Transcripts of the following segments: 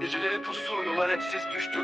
Geceleri pusuyorlar hep siz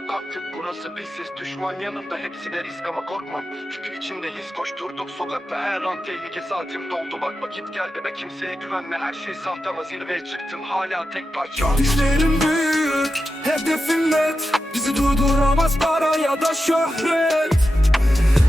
kalktık Burası bizsiz düşman yanında hepsi de risk ama korkmam Çünkü içinde his koşturduk sokakta her an tehlike saatim doldu. Bak vakit geldi ve kimseye güvenme her şey sahte ama zirveye çıktım. Hala tek parça. Düşlerim büyük, hedefim net. Bizi durduramaz para ya da şöhret.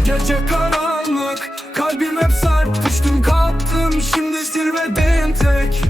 Gece karanlık, kalbim hep sert. Düştüm kalktım, şimdi zirvedeyim tek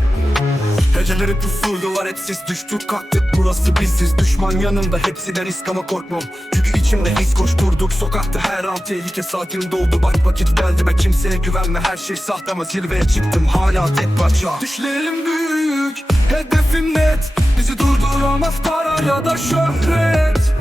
Geceleri pusurdular hep siz düştük kalktık Burası bizsiz düşman yanımda hepsi risk ama korkmam. Çünkü içimde his koşturduk sokakta her an tehlike. Saatim doldu Bak vakit geldi. Ve kimseye güvenme her şey sahte ama zirveye çıktım. Hala tek parça. Düşlerim büyük hedefim net. Bizi durduramaz para ya da şöhret.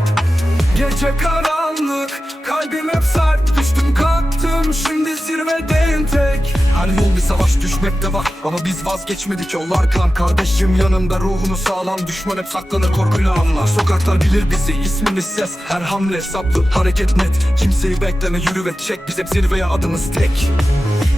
Gece karanlık Kalbim hep sert. Düştüm kalktım Şimdi zirvedeyim tek Her yol bir savaş düşmekte var. Ama biz vazgeçmedik yollar kan. Kardeşim yanımda ruhunu sağlam. Düşman hep saklanır korkuyla anlar. Sokaklar bilir bizi ismimiz ses. Her hamle hesaplı hareket net. Kimseyi bekleme yürü ve çek. Biz hep zirveye adımız tek.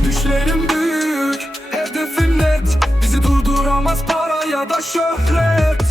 Düşlerim büyük Hedefim net. Bizi durduramaz para ya da şöhret.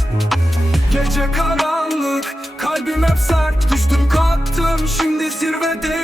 Gece karanlık Kalbim hep sert. Düştüm kalktım Şimdi zirvedeyim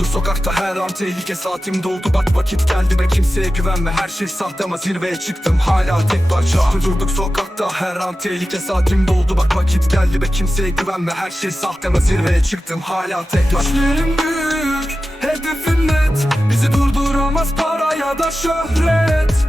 Koşturduk sokakta her an tehlike. Saatim doldu Bak vakit geldi ve kimseye güvenme. Her şey sahte ama zirveye çıktım. Hala tek parça. Durduk sokakta her an tehlike. Saatim doldu Bak vakit geldi ve kimseye güvenme. Her şey sahte ama zirveye çıktım. Hala tek parça. Düşlerim büyük Hedefim net. Bizi durduramaz para ya da şöhret.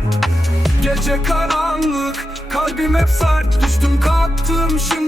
Gece karanlık Kalbim hep sert. Düştüm kalktım Şimdi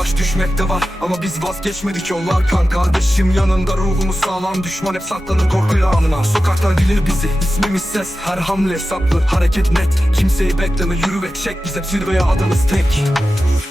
savaş düşmekte var. Ama biz vazgeçmedik yollar kan Kardeşim. Yanında ruhumuz sağlam Düşman hep saklanır korkuyla anına. Sokaklar bilir bizi. İsmimiz ses. Her hamle hesaplı hareket net. Kimseyi bekleme. Yürü ve çek. Biz hep zirveye adımız tek.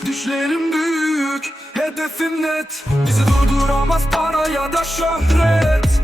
Düşlerim büyük. Hedefim net. Bizi durduramaz para ya da şöhret.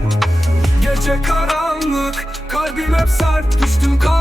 Gece karanlık. Kalbim hep sert. Düştüm tek